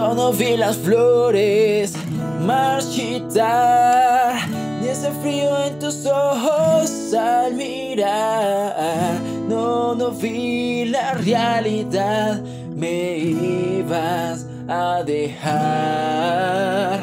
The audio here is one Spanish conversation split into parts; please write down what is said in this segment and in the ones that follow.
Yo no vi las flores marchitar, ni ese frío en tus ojos al mirar. No, no vi la realidad, me ibas a dejar.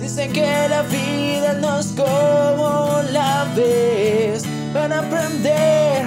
Dicen que la vida no es como la ves, van a aprender,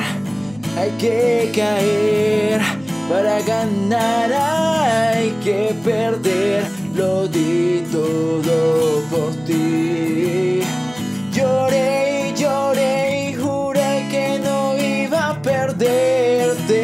hay que caer para ganar hay que perder, lo di todo por ti. Lloré y lloré y juré que no iba a perderte.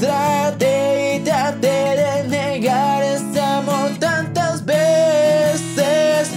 Traté y traté de negar este amor tantas veces,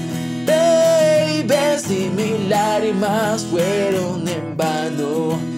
baby, si mil lágrimas fueron en vano.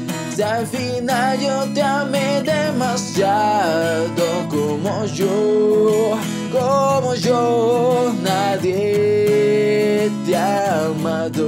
Al final yo te amé demasiado como yo, como yo, nadie te ha amado.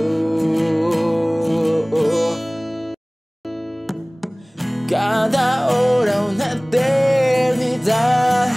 Cada hora una eternidad,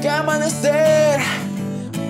que amanecer,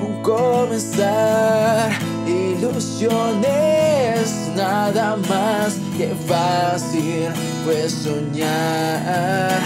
un comenzar, ilusiones, nada más que fácil fue soñar.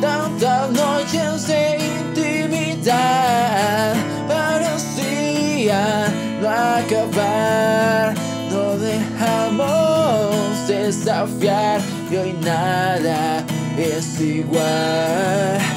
Tantas noches de intimidad parecían no acabar, no dejamos desafiar y hoy nada es igual.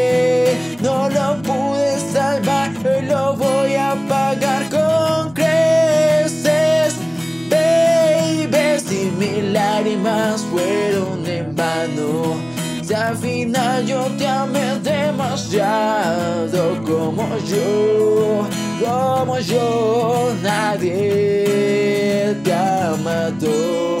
Lágrimas fueron en vano. Si al final yo te amé demasiado como yo, como yo, nadie te amado.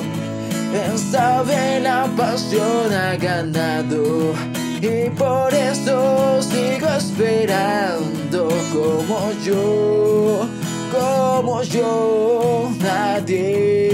Esta la pasión ha ganado y por eso sigo esperando como yo, como yo, nadie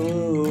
Oh.